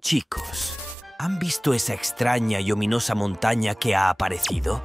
Chicos, ¿han visto esa extraña y ominosa montaña que ha aparecido?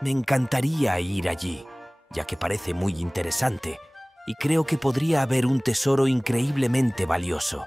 Me encantaría ir allí, ya que parece muy interesante, y creo que podría haber un tesoro increíblemente valioso.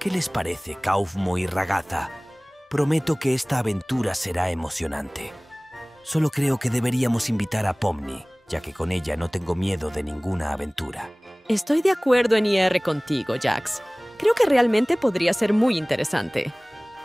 ¿Qué les parece, Kaufmo y Ragazza? Prometo que esta aventura será emocionante. Solo creo que deberíamos invitar a Pomni, ya que con ella no tengo miedo de ninguna aventura. Estoy de acuerdo en IR contigo, Jax. Creo que realmente podría ser muy interesante.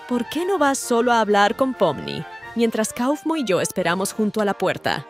¿Por qué no vas solo a hablar con Pomni, mientras Kaufmo y yo esperamos junto a la puerta?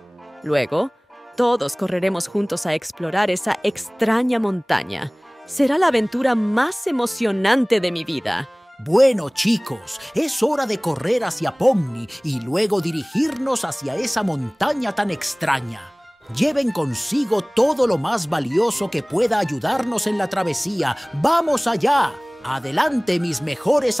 Luego, todos correremos juntos a explorar esa extraña montaña. Será la aventura más emocionante de mi vida. Bueno, chicos, es hora de correr hacia Pomni y luego dirigirnos hacia esa montaña tan extraña. Lleven consigo todo lo más valioso que pueda ayudarnos en la travesía. ¡Vamos allá! Adelante, mis mejores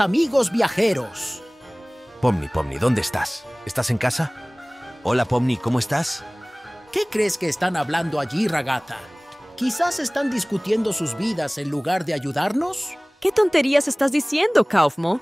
amigos viajeros. Pomni, Pomni, ¿dónde estás? ¿Estás en casa? Hola, Pomni, ¿cómo estás? ¿Qué crees que están hablando allí, Ragata? ¿Quizás están discutiendo sus vidas en lugar de ayudarnos? ¿Qué tonterías estás diciendo, Kaufmo?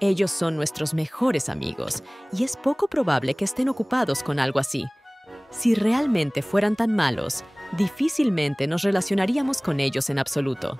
Ellos son nuestros mejores amigos y es poco probable que estén ocupados con algo así. Si realmente fueran tan malos, difícilmente nos relacionaríamos con ellos en absoluto.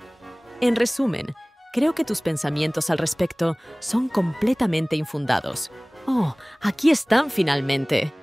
En resumen, creo que tus pensamientos al respecto son completamente infundados. Oh, aquí están finalmente.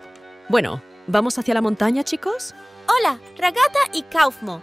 Bueno, ¿vamos hacia la montaña, chicos? Hola, Ragata y Kaufmo.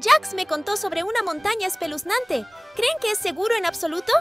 Jax me contó sobre una montaña espeluznante. ¿Creen que es seguro en absoluto?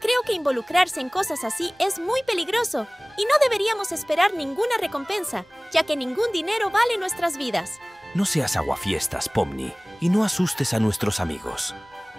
Creo que involucrarse en cosas así es muy peligroso y no deberíamos esperar ninguna recompensa, ya que ningún dinero vale nuestras vidas. No seas aguafiestas, Pomni, y no asustes a nuestros amigos.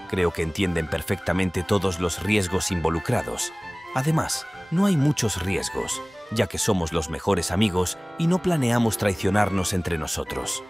Creo que entienden perfectamente todos los riesgos involucrados. Además, no hay muchos riesgos, ya que somos los mejores amigos y no planeamos traicionarnos entre nosotros.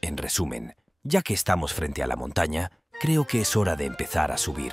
En resumen, ya que estamos frente a la montaña, creo que es hora de empezar a subir.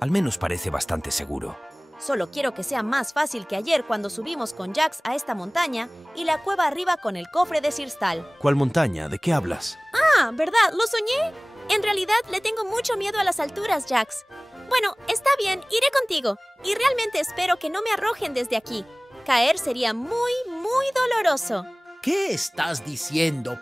Al menos parece bastante seguro. Solo quiero que sea más fácil que ayer cuando subimos con Jax a esta montaña y la cueva arriba con el cofre de Sirstal. ¿Cuál montaña? ¿De qué hablas? Ah, ¿verdad? ¿Lo soñé? En realidad le tengo mucho miedo a las alturas, Jax. Bueno, está bien, iré contigo. Y realmente espero que no me arrojen desde aquí. Caer sería muy, muy doloroso. ¿Qué estás diciendo,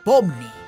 Pomni?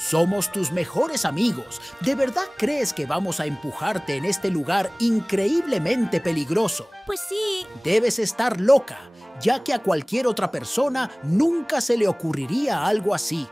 Somos tus mejores amigos. ¿De verdad crees que vamos a empujarte en este lugar increíblemente peligroso? Pues sí. Debes estar loca, ya que a cualquier otra persona nunca se le ocurriría algo así.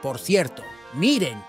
Por cierto, miren,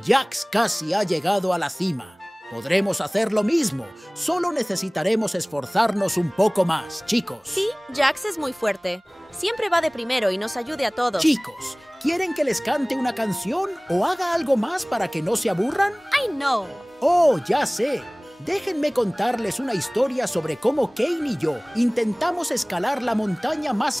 Jax casi ha llegado a la cima. Podremos hacer lo mismo, solo necesitaremos esforzarnos un poco más, chicos. Sí, Jax es muy fuerte. Siempre va de primero y nos ayude a todos. Chicos, ¿quieren que les cante una canción o haga algo más para que no se aburran? ¡Ay, no! Oh, ya sé. Déjenme contarles una historia sobre cómo Kane y yo intentamos escalar la montaña más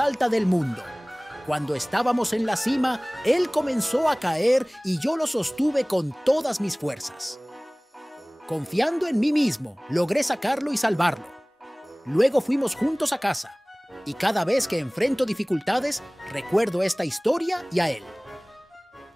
alta del mundo. Cuando estábamos en la cima, él comenzó a caer y yo lo sostuve con todas mis fuerzas. Confiando en mí mismo, logré sacarlo y salvarlo. Luego fuimos juntos a casa, y cada vez que enfrento dificultades, recuerdo esta historia y a él.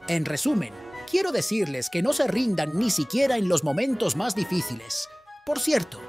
En resumen, quiero decirles que no se rindan ni siquiera en los momentos más difíciles. Por cierto,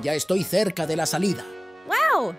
ya estoy cerca de la salida. ¡Wow!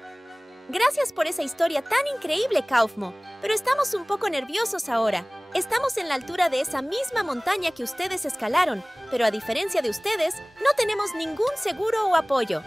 Gracias por esa historia tan increíble, Kaufmo, pero estamos un poco nerviosos ahora. Estamos en la altura de esa misma montaña que ustedes escalaron, pero a diferencia de ustedes, no tenemos ningún seguro o apoyo.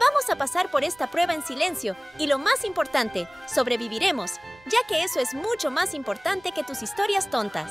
Vamos a pasar por esta prueba en silencio y lo más importante, sobreviviremos, ya que eso es mucho más importante que tus historias tontas.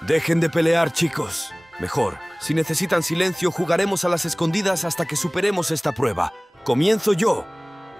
Dejen de pelear, chicos. Mejor, si necesitan silencio, jugaremos a las escondidas hasta que superemos esta prueba. Comienzo yo.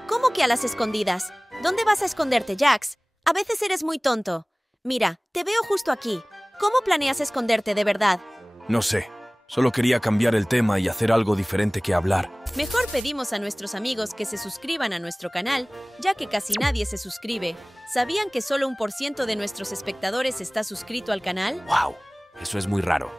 ¿Cómo que a las escondidas? ¿Dónde vas a esconderte, Jax? A veces eres muy tonto. Mira, te veo justo aquí. ¿Cómo planeas esconderte de verdad? No sé. Solo quería cambiar el tema y hacer algo diferente que hablar. Mejor pedimos a nuestros amigos que se suscriban a nuestro canal, ya que casi nadie se suscribe. ¿Sabían que solo un por ciento de nuestros espectadores está suscrito al canal? ¡Wow! Eso es muy raro.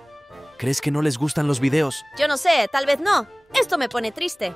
¿Crees que no les gustan los videos? Yo no sé, tal vez no. Esto me pone triste.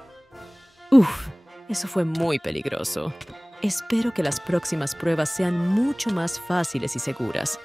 Uf, eso fue muy peligroso. Espero que las próximas pruebas sean mucho más fáciles y seguras.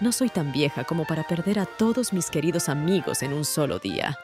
No soy tan vieja como para perder a todos mis queridos amigos en un solo día.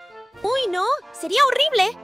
Uy, no, Sería horrible.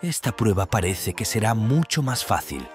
Esta prueba parece que será mucho más fácil.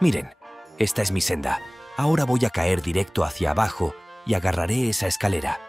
Miren, esta es mi senda. Ahora voy a caer directo hacia abajo y agarraré esa escalera.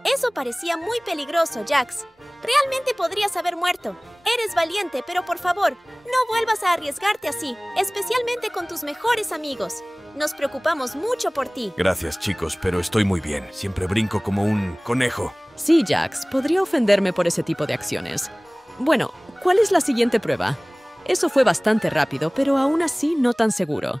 Eso parecía muy peligroso, Jax. Realmente podrías haber muerto. Eres valiente, pero por favor, no vuelvas a arriesgarte así, especialmente con tus mejores amigos. Nos preocupamos mucho por ti. Gracias, chicos, pero estoy muy bien. Siempre brinco como un conejo. Sí, Jax, podría ofenderme por ese tipo de acciones. Bueno, ¿cuál es la siguiente prueba? Eso fue bastante rápido, pero aún así no tan seguro.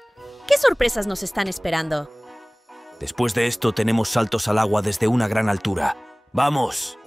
¿Qué sorpresas nos están esperando? Después de esto tenemos saltos al agua desde una gran altura. ¡Vamos!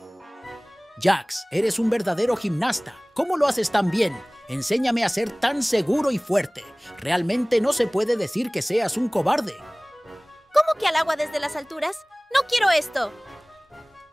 Jax, eres un verdadero gimnasta. ¿Cómo lo haces tan bien? Enséñame a ser tan seguro y fuerte. Realmente no se puede decir que seas un cobarde. ¿Cómo que al agua desde las alturas? No quiero esto.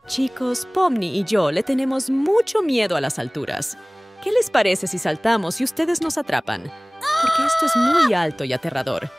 Chicos, Pomni y yo le tenemos mucho miedo a las alturas. ¿Qué les parece si saltamos y ustedes nos atrapan? Porque esto es muy alto y aterrador.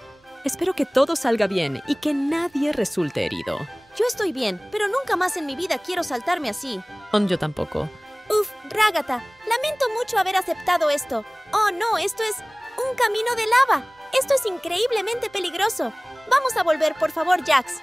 Espero que todo salga bien y que nadie resulte herido. Yo estoy bien, pero nunca más en mi vida quiero saltarme así. Yo tampoco. Uf, Rágata, lamento mucho haber aceptado esto. Oh no, esto es un camino de lava. Esto es increíblemente peligroso. Vamos a volver, por favor, Jax.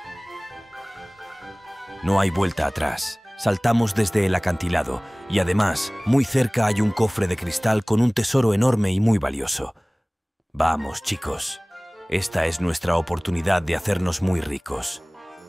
No hay vuelta atrás. Saltamos desde el acantilado y además, muy cerca hay un cofre de cristal con un tesoro enorme y muy valioso. Vamos, chicos. Esta es nuestra oportunidad de hacernos muy ricos.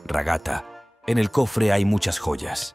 Ragata, en el cofre hay muchas joyas.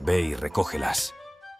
Ve y recógelas.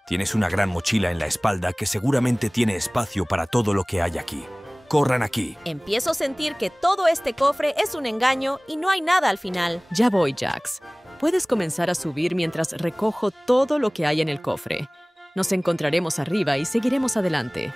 Tienes una gran mochila en la espalda que seguramente tiene espacio para todo lo que hay aquí. Corran aquí. Empiezo a sentir que todo este cofre es un engaño y no hay nada al final. Ya voy, Jax. Puedes comenzar a subir mientras recojo todo lo que hay en el cofre. Nos encontraremos arriba y seguiremos adelante.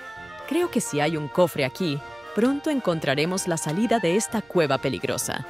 Creo que si hay un cofre aquí, pronto encontraremos la salida de esta cueva peligrosa.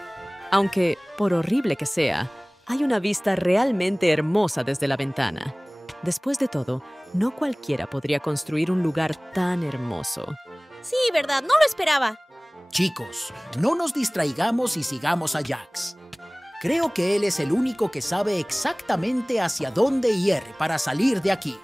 Aunque, por horrible que sea, hay una vista realmente hermosa desde la ventana. Después de todo, no cualquiera podría construir un lugar tan hermoso. Sí, verdad, no lo esperaba. Chicos, no nos distraigamos y sigamos a Jax. Creo que él es el único que sabe exactamente hacia dónde ir para salir de aquí.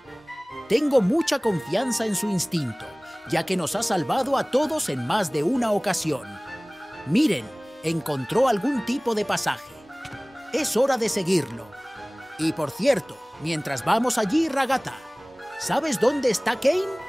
Tengo mucha confianza en su instinto, ya que nos ha salvado a todos en más de una ocasión. Miren, encontró algún tipo de pasaje. Es hora de seguirlo. Y por cierto, mientras vamos allí, Ragata, ¿sabes dónde está Kane?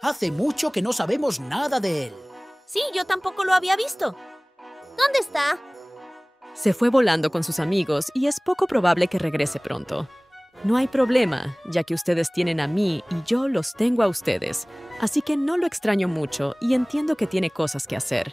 Hace mucho que no sabemos nada de él. Sí, yo tampoco lo había visto. ¿Dónde está? Se fue volando con sus amigos y es poco probable que regrese pronto. No hay problema, ya que ustedes tienen a mí y yo los tengo a ustedes, así que no lo extraño mucho y entiendo que tiene cosas que hacer.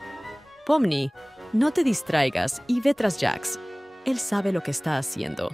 Pomni, no te distraigas y ve tras Jax. Él sabe lo que está haciendo.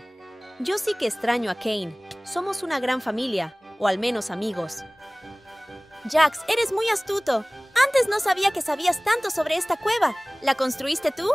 Yo sí que extraño a Kane. Somos una gran familia, o al menos amigos. Jax, eres muy astuto. Antes no sabía que sabías tanto sobre esta cueva. ¿La construiste tú?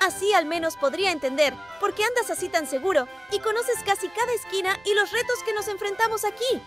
Así al menos podría entender por qué andas así tan seguro y conoces casi cada esquina y los retos que nos enfrentamos aquí.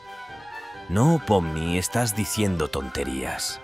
No, Pomni, estás diciendo tonterías.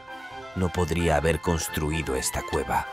No podría haber construido esta cueva.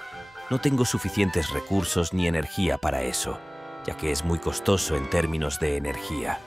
No tengo suficientes recursos ni energía para eso, ya que es muy costoso en términos de energía.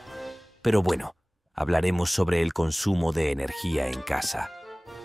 Pero bueno, hablaremos sobre el consumo de energía en casa.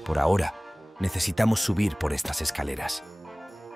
Por ahora, necesitamos subir por estas escaleras.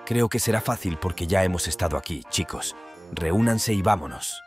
Creo que será fácil porque ya hemos estado aquí, chicos. Reúnanse y vámonos.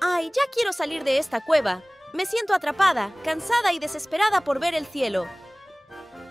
Ay, ya quiero salir de esta cueva. Me siento atrapada, cansada y desesperada por ver el cielo.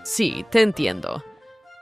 Sí, te entiendo.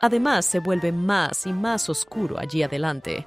Además, se vuelve más y más oscuro allí adelante.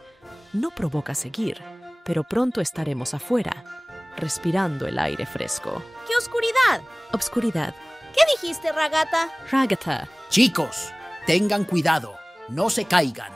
No provoca seguir, pero pronto estaremos afuera, respirando el aire fresco. ¡Qué oscuridad! Obscuridad. ¿Qué dijiste, Ragata? Ragata. Chicos, tengan cuidado no se caigan.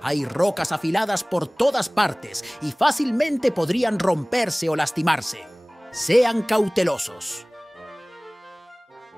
Hay rocas afiladas por todas partes y fácilmente podrían romperse o lastimarse. Sean cautelosos.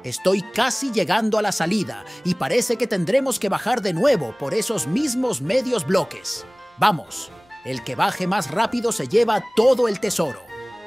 Estoy casi llegando a la salida y parece que tendremos que bajar de nuevo por esos mismos medios bloques. Vamos, el que baje más rápido se lleva todo el tesoro.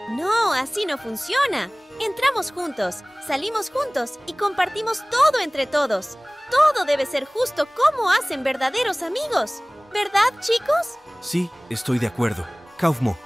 No, así no funciona. Entramos juntos, salimos juntos y compartimos todo entre todos. Todo debe ser justo como hacen verdaderos amigos. ¿Verdad, chicos? Sí, estoy de acuerdo. Kaufmo,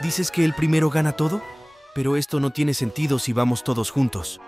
¿dices que el primero gana todo? Pero esto no tiene sentido si vamos todos juntos.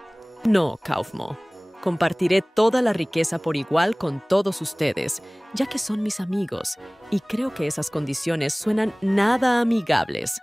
No, Kaufmo. Compartiré toda la riqueza por igual con todos ustedes, ya que son mis amigos, y creo que esas condiciones suenan nada amigables.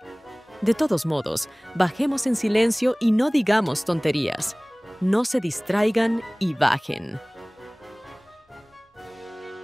De todos modos, bajemos en silencio y no digamos tonterías. No se distraigan y bajen.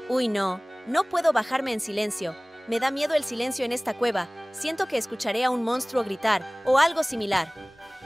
Uy, no. No puedo bajarme en silencio. Me da miedo el silencio en esta cueva. Siento que escucharé a un monstruo gritar o algo similar.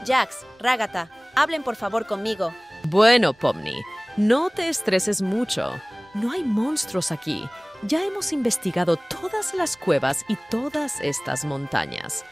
Jax, Ragata, hablen por favor conmigo. Bueno, Pomni, no te estreses mucho. No hay monstruos aquí. Ya hemos investigado todas las cuevas y todas estas montañas.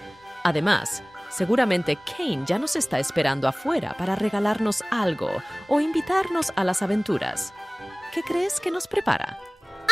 Además, seguramente Kane ya nos está esperando afuera para regalarnos algo o invitarnos a las aventuras. ¿Qué crees que nos prepara?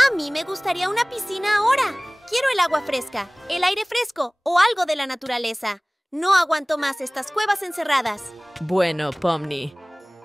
A mí me gustaría una piscina ahora. Quiero el agua fresca, el aire fresco o algo de la naturaleza. No aguanto más estas cuevas encerradas. Bueno, Pomni,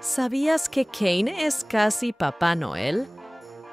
¿sabías que Kane es casi Papá Noel?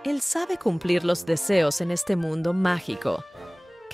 Él sabe cumplir los deseos en este mundo mágico.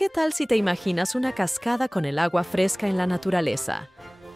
¿Qué tal si te imaginas una cascada con el agua fresca en la naturaleza?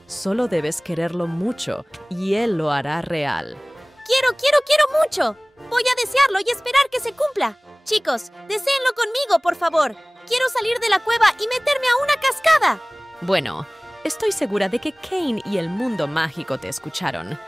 Solo debes quererlo mucho y él lo hará real. Quiero, quiero, quiero mucho. Voy a desearlo y esperar que se cumpla. Chicos, deseenlo conmigo, por favor. Quiero salir de la cueva y meterme a una cascada. Bueno, estoy segura de que Kane y el mundo mágico te escucharon.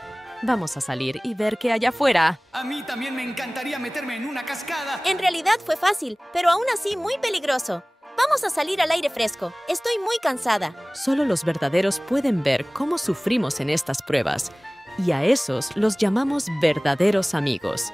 Vamos a salir y ver qué hay afuera. A mí también me encantaría meterme en una cascada. En realidad fue fácil, pero aún así muy peligroso. Vamos a salir al aire fresco. Estoy muy cansada. Solo los verdaderos pueden ver cómo sufrimos en estas pruebas. Y a esos los llamamos verdaderos amigos.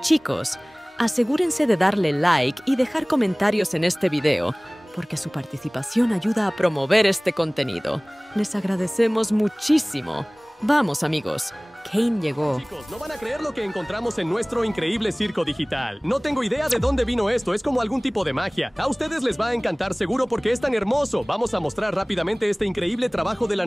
Chicos, asegúrense de darle like y dejar comentarios en este video, porque su participación ayuda a promover este contenido. Les agradecemos muchísimo. Vamos amigos, Kane llegó. Chicos, no van a creer lo que encontramos en nuestro increíble circo digital. No tengo idea de dónde vino esto, es como algún tipo de magia. A ustedes les va a encantar seguro porque es tan hermoso. Vamos a mostrar rápidamente este increíble trabajo de la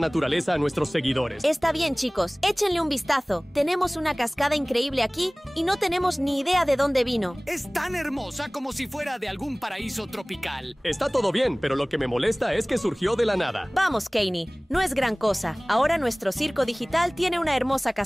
naturaleza a nuestros seguidores. Está bien, chicos, échenle un vistazo. Tenemos una cascada increíble aquí y no tenemos ni idea de dónde vino. Es tan hermosa como si fuera de algún paraíso tropical. Está todo bien, pero lo que me molesta es que surgió de la nada. Vamos, Kaney, no es gran cosa. Ahora nuestro circo digital tiene una hermosa cascada.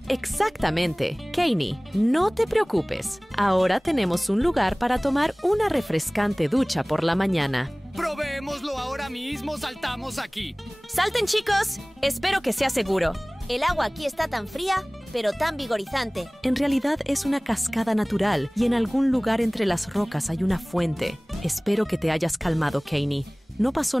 Exactamente. Kaney, no te preocupes. Ahora tenemos un lugar para tomar una refrescante ducha por la mañana. Probémoslo ahora mismo, saltamos aquí. ¡Salten, chicos! Espero que sea seguro. El agua aquí está tan fría, pero tan vigorizante. En realidad es una cascada natural y en algún lugar entre las rocas hay una fuente. Espero que te hayas calmado, Kaney. No pasó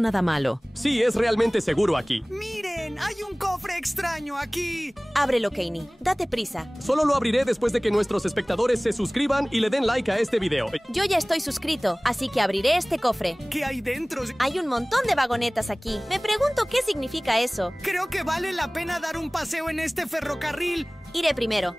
nada malo. Sí, es realmente seguro aquí. Miren, hay un cofre extraño aquí. Ábrelo, Kaney. Date prisa. Solo lo abriré después de que nuestros espectadores se suscriban y le den like a este video. Yo ya estoy suscrito, así que abriré este cofre. ¿Qué hay dentro? Hay un montón de vagonetas aquí. Me pregunto qué significa eso. Creo que vale la pena dar un paseo en este ferrocarril. Iré primero.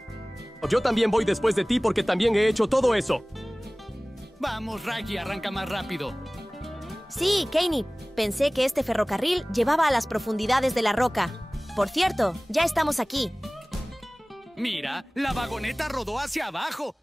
Yo también voy después de ti porque también he hecho todo eso. Vamos, Raggy, arranca más rápido. Sí, Kaney. Pensé que este ferrocarril llevaba a las profundidades de la roca. Por cierto, ya estamos aquí. Mira, la vagoneta rodó hacia abajo.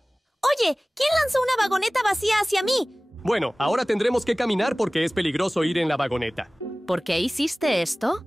Oye, ¿quién lanzó una vagoneta vacía hacia mí? Bueno, ahora tendremos que caminar porque es peligroso ir en la vagoneta. ¿Por qué hiciste esto?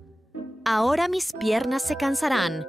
Ahora mis piernas se cansarán.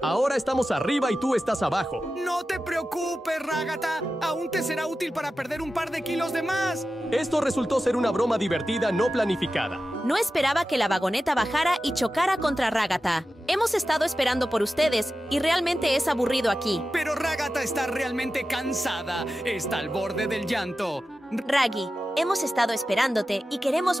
Ahora estamos arriba y tú estás abajo. No te preocupes, Ragata. Aún te será útil para perder un par de kilos de más. Esto resultó ser una broma divertida no planificada. No esperaba que la vagoneta bajara y chocara contra Ragata. Hemos estado esperando por ustedes y realmente es aburrido aquí. Pero Ragata está realmente cansada. Está al borde del llanto. Raggy, hemos estado esperándote y queremos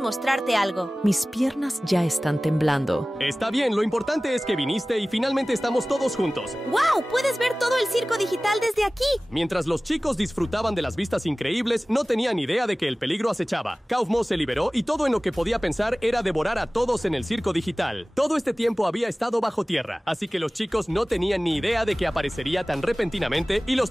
mostrarte algo. Mis piernas ya están temblando. Está bien, lo importante es que viniste y finalmente estamos todos juntos. ¡Wow! Puedes ver todo el circo digital desde aquí. Mientras los chicos disfrutaban de las vistas increíbles, no tenían idea de que el peligro acechaba. Kaufmo se liberó y todo en lo que podía pensar era devorar a todos en el circo digital. Todo este tiempo había estado bajo tierra, así que los chicos no tenían ni idea de que aparecería tan repentinamente y los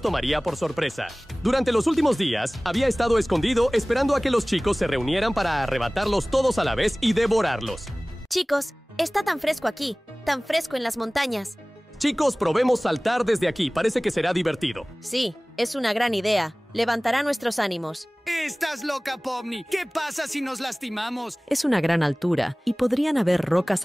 tomaría por sorpresa. Durante los últimos días, había estado escondido esperando a que los chicos se reunieran para arrebatarlos todos a la vez y devorarlos. Chicos, está tan fresco aquí, tan fresco en las montañas. Chicos, probemos saltar desde aquí, parece que será divertido. Sí, Es una gran idea. Levantará nuestros ánimos. Estás loca, Pomni. ¿Qué pasa si nos lastimamos? Es una gran altura y podrían haber rocas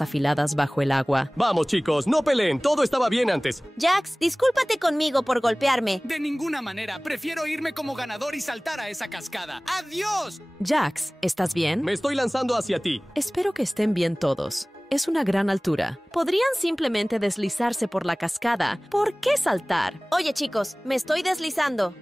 afiladas bajo el agua. Vamos, chicos, no peleen. Todo estaba bien antes. Jax, discúlpate conmigo por golpearme. De ninguna manera. Prefiero irme como ganador y saltar a esa cascada. ¡Adiós! Jax, ¿estás bien? Me estoy lanzando hacia ti. Espero que estén bien todos. Es una gran altura. Podrían simplemente deslizarse por la cascada. ¿Por qué saltar? Oye, chicos, me estoy deslizando.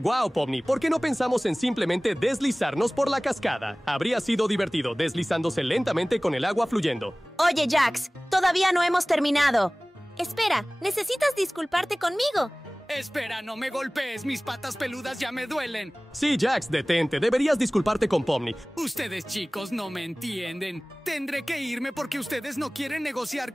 Wow, Pomni, ¿por qué no pensamos en simplemente deslizarnos por la cascada? Habría sido divertido deslizándose lentamente con el agua fluyendo. Oye, Jax, todavía no hemos terminado. Espera, necesitas disculparte conmigo. Espera, no me golpees. Mis patas peludas ya me duelen. Sí, Jax, detente. Deberías disculparte con Pomni. Ustedes chicos no me entienden. Tendré que irme porque ustedes no quieren negociar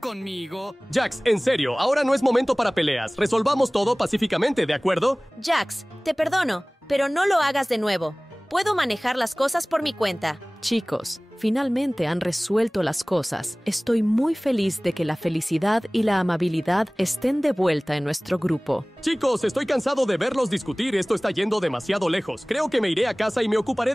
conmigo. Jax, en serio, ahora no es momento para peleas. Resolvamos todo pacíficamente, ¿de acuerdo? Jax, te perdono, pero no lo hagas de nuevo. Puedo manejar las cosas por mi cuenta. Chicos, finalmente han resuelto las cosas. Estoy muy feliz de que la felicidad y la amabilidad estén de vuelta en nuestro grupo. Chicos, estoy cansado de verlos discutir. Esto está yendo demasiado lejos. Creo que me iré a casa y me ocuparé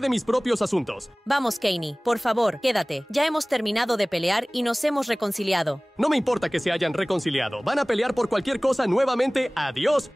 de mis propios asuntos. Vamos, Kaney, por favor, quédate. Ya hemos terminado de pelear y nos hemos reconciliado. No me importa que se hayan reconciliado. Van a pelear por cualquier cosa nuevamente. Adiós.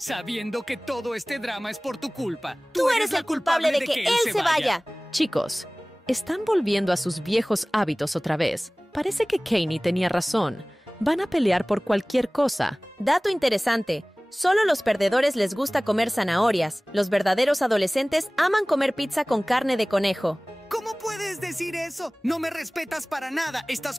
Sabiendo que todo este drama es por tu culpa. Tú, eres el culpable de que, él se vaya. Chicos, están volviendo a sus viejos hábitos otra vez. Parece que Kaney tenía razón. Van a pelear por cualquier cosa. Dato interesante. Solo los perdedores les gusta comer zanahorias. Los verdaderos adolescentes aman comer pizza con carne de conejo. ¿Cómo puedes decir eso? No me respetas para nada. Estás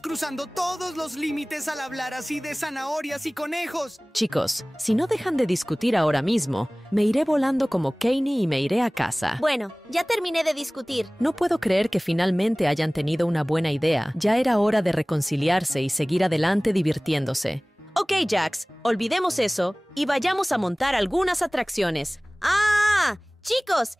cruzando todos los límites al hablar así de zanahorias y conejos. Chicos, si no dejan de discutir ahora mismo, me iré volando como Kaney y me iré a casa. Bueno, ya terminé de discutir. No puedo creer que finalmente hayan tenido una buena idea. Ya era hora de reconciliarse y seguir adelante divirtiéndose. Ok, Jax, olvidemos eso y vayamos a montar algunas atracciones. ¡Ah! Chicos,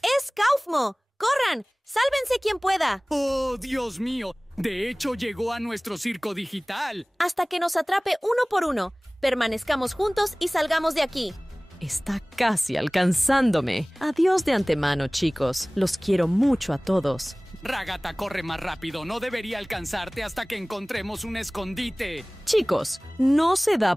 es Kaufmo. ¡Corran! ¡Sálvense quien pueda! Oh, Dios mío. De hecho, llegó a nuestro circo digital. Hasta que nos atrape uno por uno. Permanezcamos juntos y salgamos de aquí. Está casi alcanzándome. Adiós de antemano, chicos. Los quiero mucho a todos. Ragata corre más rápido. No debería alcanzarte hasta que encontremos un escondite. Chicos, no se da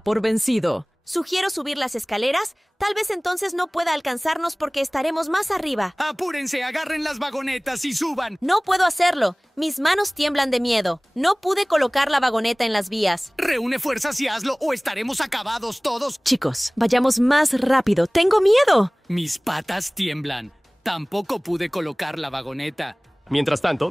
por vencido. Sugiero subir las escaleras. Tal vez entonces no pueda alcanzarnos porque estaremos más arriba. Apúrense, agarren las vagonetas y suban. No puedo hacerlo. Mis manos tiemblan de miedo. No pude colocar la vagoneta en las vías. Reúne fuerzas y hazlo o estaremos acabados todos. Chicos, vayamos más rápido. Tengo miedo. Mis patas tiemblan. Tampoco pude colocar la vagoneta. Mientras tanto,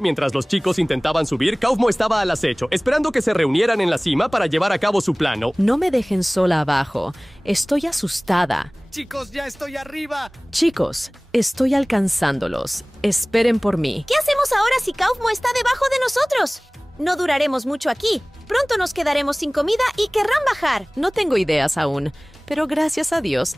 mientras los chicos intentaban subir, Kaufmo estaba al acecho, esperando que se reunieran en la cima para llevar a cabo su plano. No me dejen sola abajo. Estoy asustada. Chicos, ya estoy arriba. Chicos, estoy alcanzándolos. Esperen por mí. ¿Qué hacemos ahora si Kaufmo está debajo de nosotros? No duraremos mucho aquí. Pronto nos quedaremos sin comida y querrán bajar. No tengo ideas aún, pero gracias a Dios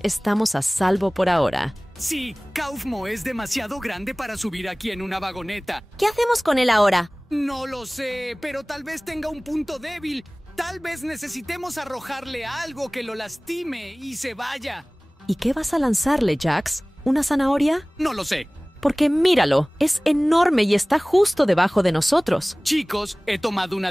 estamos a salvo por ahora. Sí, Kaufmo es demasiado grande para subir aquí en una vagoneta. ¿Qué hacemos con él ahora? No lo sé, pero tal vez tenga un punto débil. Tal vez necesitemos arrojarle algo que lo lastime y se vaya. ¿Y qué vas a lanzarle, Jax? ¿Una zanahoria? No lo sé. Porque míralo, es enorme y está justo debajo de nosotros. Chicos, he tomado una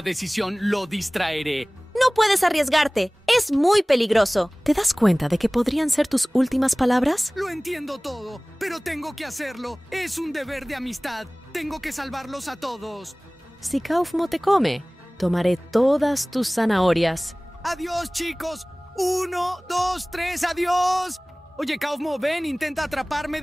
decisión, lo distraeré. No puedes arriesgarte. Es muy peligroso. ¿Te das cuenta de que podrían ser tus últimas palabras? Lo entiendo todo, pero tengo que hacerlo. Es un deber de amistad. Tengo que salvarlos a todos. Si Kaufmo te come, tomaré todas tus zanahorias. Adiós, chicos. Uno, dos, tres, adiós. Oye, Kaufmo, ven, intenta atraparme.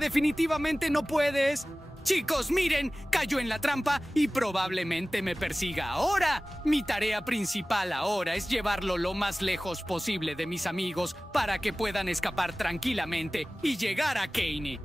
Definitivamente no puedes. Chicos, miren, cayó en la trampa y probablemente me persiga ahora. Mi tarea principal ahora es llevarlo lo más lejos posible de mis amigos para que puedan escapar tranquilamente y llegar a Kaney.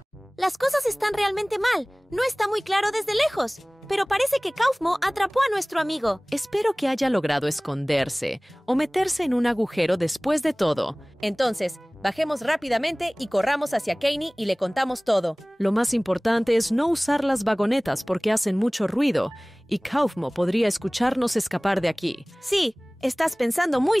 Las cosas están realmente mal. No está muy claro desde lejos. Pero parece que Kaufmo atrapó a nuestro amigo. Espero que haya logrado esconderse o meterse en un agujero después de todo. Entonces, bajemos rápidamente y corramos hacia Kaney y le contamos todo. Lo más importante es no usar las vagonetas porque hacen mucho ruido y Kaufmo podría escucharnos escapar de aquí. Sí, estás pensando muy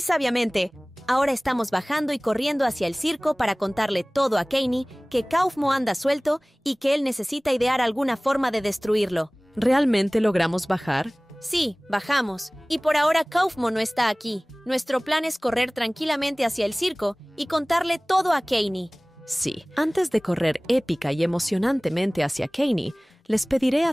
sabiamente. Ahora estamos bajando y corriendo hacia el circo para contarle todo a Kaney, que Kaufmo anda suelto y que él necesita idear alguna forma de destruirlo. ¿Realmente logramos bajar? Sí, bajamos. Y por ahora Kaufmo no está aquí. Nuestro plan es correr tranquilamente hacia el circo y contarle todo a Kaney. Sí, antes de correr épica y emocionantemente hacia Kaney, les pediré a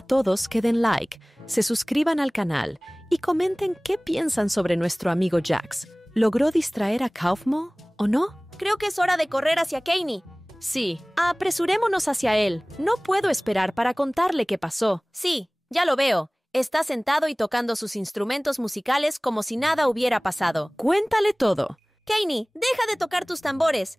todos que den like, se suscriban al canal y comenten qué piensan sobre nuestro amigo Jax. ¿Logró distraer a Kaufmo o no? Creo que es hora de correr hacia Kaney. Sí, apresurémonos hacia él. No puedo esperar para contarle qué pasó. Sí, ya lo veo. Está sentado y tocando sus instrumentos musicales como si nada hubiera pasado. Cuéntale todo. Kaney, deja de tocar tus tambores.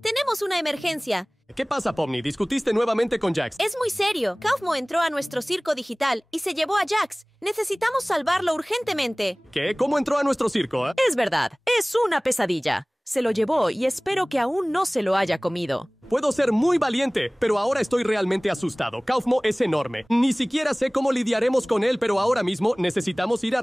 Tenemos una emergencia. ¿Qué pasa, Pomni? ¿Discutiste nuevamente con Jax? Es muy serio. Kaufmo entró a nuestro circo digital y se llevó a Jax. Necesitamos salvarlo urgentemente. ¿Qué? ¿Cómo entró a nuestro circo? eh? Es verdad, es una pesadilla. Se lo llevó y espero que aún no se lo haya comido. Puedo ser muy valiente, pero ahora estoy realmente asustado. Kaufmo es enorme. Ni siquiera sé cómo lidiaremos con él, pero ahora mismo necesitamos ir a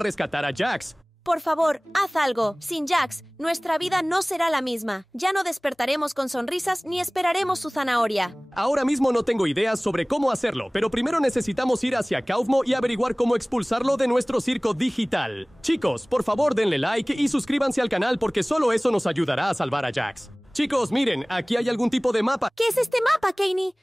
rescatar a Jax. Por favor, haz algo. Sin Jax, nuestra vida no será la misma. Ya no despertaremos con sonrisas ni esperaremos su zanahoria. Ahora mismo no tengo ideas sobre cómo hacerlo, pero primero necesitamos ir hacia Kaufmo y averiguar cómo expulsarlo de nuestro circo digital. Chicos, por favor denle like y suscríbanse al canal porque solo eso nos ayudará a salvar a Jax. Chicos, miren, aquí hay algún tipo de mapa. ¿Qué es este mapa, Kaney?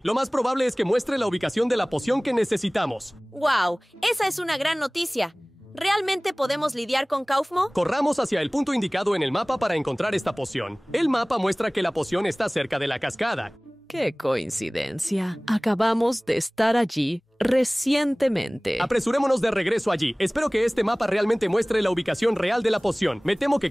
Lo más probable es que muestre la ubicación de la poción que necesitamos. ¡Wow! Esa es una gran noticia. ¿Realmente podemos lidiar con Kaufmo? Corramos hacia el punto indicado en el mapa para encontrar esta poción. El mapa muestra que la poción está cerca de la cascada. ¡Qué coincidencia! Acabamos de estar allí recientemente. Apresurémonos de regreso allí. Espero que este mapa realmente muestre la ubicación real de la poción. Me temo que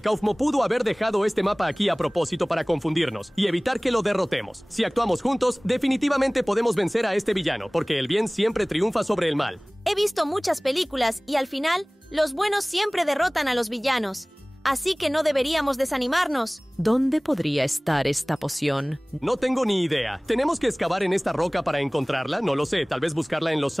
Kaufmo pudo haber dejado este mapa aquí a propósito para confundirnos y evitar que lo derrotemos. Si actuamos juntos, definitivamente podemos vencer a este villano, porque el bien siempre triunfa sobre el mal. He visto muchas películas y al final, los buenos siempre derrotan a los villanos. Así que no deberíamos desanimarnos. ¿Dónde podría estar esta poción? No tengo ni idea. ¿Tenemos que excavar en esta roca para encontrarla? No lo sé. Tal vez buscarla en los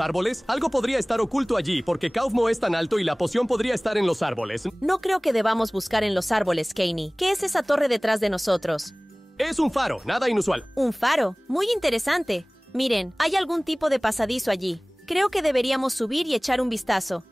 árboles. Algo podría estar oculto allí, porque Kaufmo es tan alto y la poción podría estar en los árboles. No creo que debamos buscar en los árboles, Kaney. ¿Qué es esa torre detrás de nosotros? Es un faro, nada inusual. Un faro. Muy interesante. Miren, hay algún tipo de pasadizo allí. Creo que deberíamos subir y echar un vistazo.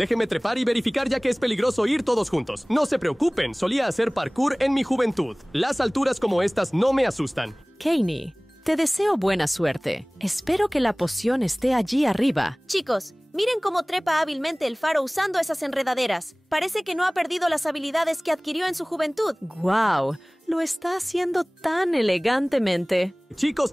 Déjenme trepar y verificar ya que es peligroso ir todos juntos. No se preocupen, solía hacer parkour en mi juventud. Las alturas como estas no me asustan. Kaney, te deseo buena suerte. Espero que la poción esté allí arriba. Chicos, miren cómo trepa hábilmente el faro usando esas enredaderas. Parece que no ha perdido las habilidades que adquirió en su juventud. ¡Guau! Lo está haciendo tan elegantemente. Chicos,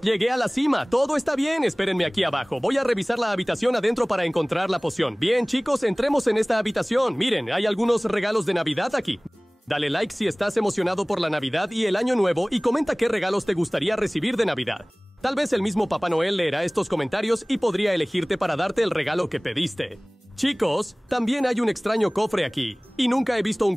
llegué a la cima. Todo está bien. Espérenme aquí abajo. Voy a revisar la habitación adentro para encontrar la poción. Bien, chicos, entremos en esta habitación. Miren, hay algunos regalos de Navidad aquí. Dale like si estás emocionado por la Navidad y el Año Nuevo y comenta qué regalos te gustaría recibir de Navidad. Tal vez el mismo Papá Noel leerá estos comentarios y podría elegirte para darte el regalo que pediste. Chicos, también hay un extraño cofre aquí. Y nunca he visto un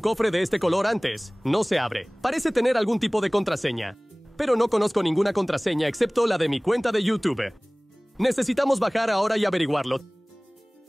cofre de este color antes. No se abre. Parece tener algún tipo de contraseña. Pero no conozco ninguna contraseña excepto la de mi cuenta de YouTube. Necesitamos bajar ahora y averiguarlo.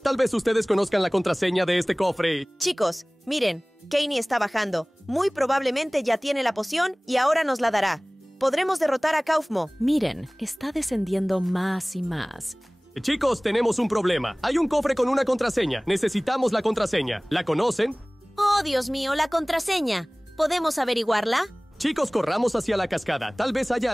Tal vez ustedes conozcan la contraseña de este cofre. Chicos, miren, Kaney está bajando. Muy probablemente ya tiene la poción y ahora nos la dará. Podremos derrotar a Kaufmo. Miren, está descendiendo más y más. Chicos, tenemos un problema. Hay un cofre con una contraseña. Necesitamos la contraseña. ¿La conocen? Oh, Dios mío, la contraseña. ¿Podemos averiguarla? Chicos, corramos hacia la cascada. Tal vez haya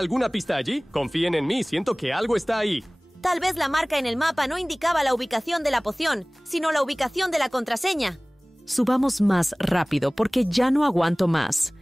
alguna pista allí. Confíen en mí, siento que algo está ahí. Tal vez la marca en el mapa no indicaba la ubicación de la poción, sino la ubicación de la contraseña. Subamos más rápido porque ya no aguanto más.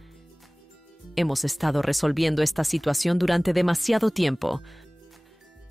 Hemos estado resolviendo esta situación durante demasiado tiempo.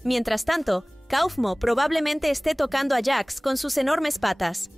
Mientras tanto, Kaufmo probablemente esté tocando a Jax con sus enormes patas.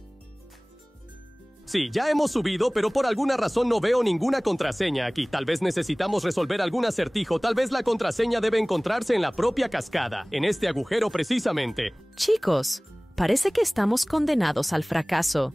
Sí, ya hemos subido, pero por alguna razón no veo ninguna contraseña aquí. Tal vez necesitamos resolver algún acertijo. Tal vez la contraseña debe encontrarse en la propia cascada, en este agujero precisamente. Chicos, parece que estamos condenados al fracaso.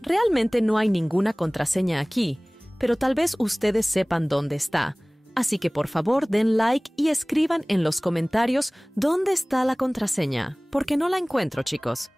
Realmente no hay ninguna contraseña aquí, pero tal vez ustedes sepan dónde está. Así que por favor den like y escriban en los comentarios dónde está la contraseña, porque no la encuentro, chicos.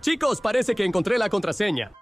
Chicos, parece que encontré la contraseña.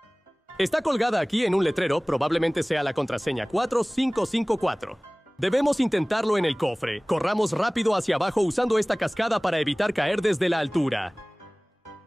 Está colgada aquí en un letrero, probablemente sea la contraseña 4554. Debemos intentarlo en el cofre. Corramos rápido hacia abajo usando esta cascada para evitar caer desde la altura.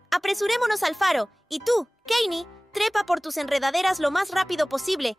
Apresurémonos al faro. Y tú, Kaney, trepa por tus enredaderas lo más rápido posible.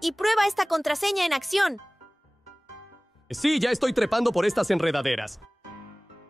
Y prueba esta contraseña en acción. Sí, ya estoy trepando por estas enredaderas.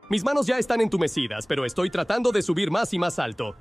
Mis manos ya están entumecidas, pero estoy tratando de subir más y más alto.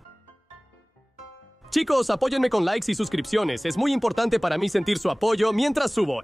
Chicos, apóyenme con likes y suscripciones. Es muy importante para mí sentir su apoyo mientras subo.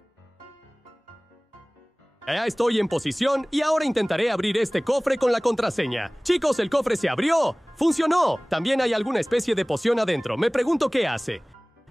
Ya estoy en posición y ahora intentaré abrir este cofre con la contraseña. Chicos, el cofre se abrió. ¡Funcionó! También hay alguna especie de poción adentro. Me pregunto qué hace.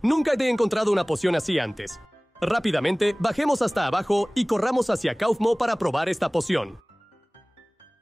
Nunca he encontrado una poción así antes. Rápidamente, bajemos hasta abajo y corramos hacia Kaufmo para probar esta poción.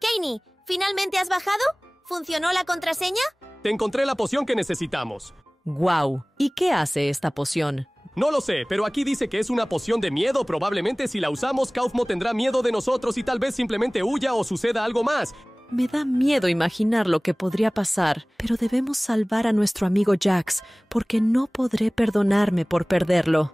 Kaney, ¿finalmente has bajado? ¿Funcionó la contraseña? Te encontré la poción que necesitamos. ¡Guau! ¿Y qué hace esta poción? No lo sé, pero aquí dice que es una poción de miedo. Probablemente si la usamos, Kaufmo tendrá miedo de nosotros y tal vez simplemente huya o suceda algo más. Me da miedo imaginar lo que podría pasar, pero debemos salvar a nuestro amigo Jax, porque no podré perdonarme por perderlo.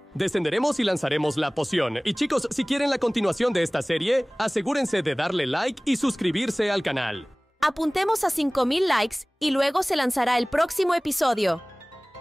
Descenderemos y lanzaremos la poción. Y chicos, si quieren la continuación de esta serie, asegúrense de darle like y suscribirse al canal. Apuntemos a 5000 likes y luego se lanzará el próximo episodio.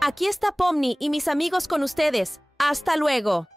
Aquí está Pomni y mis amigos con ustedes. Hasta luego.